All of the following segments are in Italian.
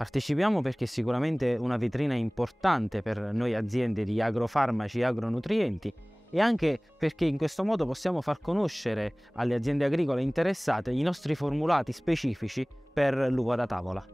Partecipiamo perché è sicuramente una vetrina importante per noi aziende di agrofarmaci e agronutrienti e anche perché in questo modo possiamo far conoscere alle aziende agricole interessate i nostri formulati specifici per l'uva da tavola.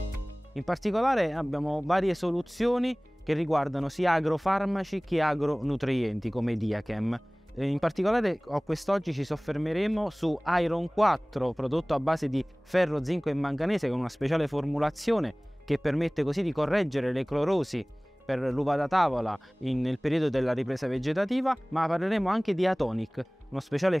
In particolare abbiamo varie soluzioni che riguardano sia agrofarmaci che agronutrienti come Diachem in particolare quest'oggi ci soffermeremo su Iron 4, prodotto a base di ferro, zinco e manganese con una speciale formulazione che permette così di correggere le clorosi per l'uva da tavola in, nel periodo della ripresa vegetativa, ma parleremo anche di Atonic, uno speciale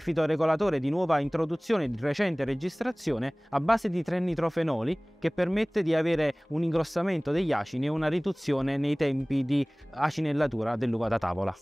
fitoregolatore di nuova introduzione di recente registrazione a base di 3 nitrofenoli che permette di avere un ingrossamento degli acini e una riduzione nei tempi di acinellatura dell'uva da tavola.